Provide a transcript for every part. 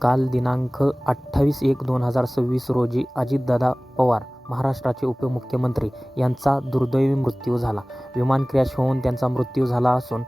काल दिनांक अठ्ठावीस एक दोन हजार सव्वीस रोजी अजितदादा पवार महाराष्ट्राचे उपमुख्यमंत्री यांचा दुर्दैवी मृत्यू झाला. विमान क्रॅश होऊन त्यांचा मृत्यू झाला असून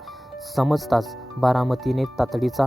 समजताच बारामतीने तातडीचा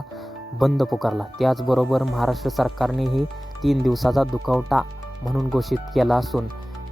बंद पुकारला. त्याचबरोबर महाराष्ट्र सरकारनेही तीन दिवसाचा दुखवटा म्हणून घोषित केला असून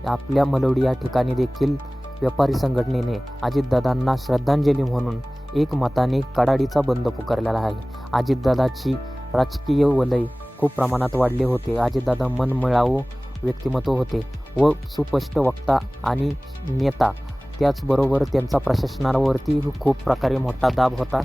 आपल्या मलवडी या ठिकाणी देखील व्यापारी संघटनेने अजितदादांना श्रद्धांजली म्हणून एक मताने कडाडीचा बंद पुकारलेला आहे. अजितदादाची राजकीय वलय खूप प्रमाणात वाढले होते. आजीदादा मनमिळावू व्यक्तिमत्व होते व सुस्पष्ट वक्ता आणि नेता. त्याचबरोबर त्यांचा प्रशासनावरती खूप प्रकारे मोठा दाब होता.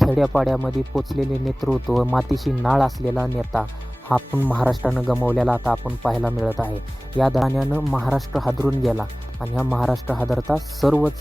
खेड्यापाड्यामध्ये पोचलेले नेतृत्व मातीशी नाळ असलेला नेता हा आपण महाराष्ट्रानं गमवलेला आता आपण पाहायला मिळत आहे. या दाण्यानं महाराष्ट्र हादरून गेला आणि हा महाराष्ट्र हादरता सर्वच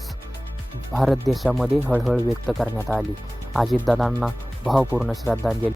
भारत देशामध्ये हळहळ व्यक्त करण्यात आली. अजितदादांना भावपूर्ण श्रद्धांजली.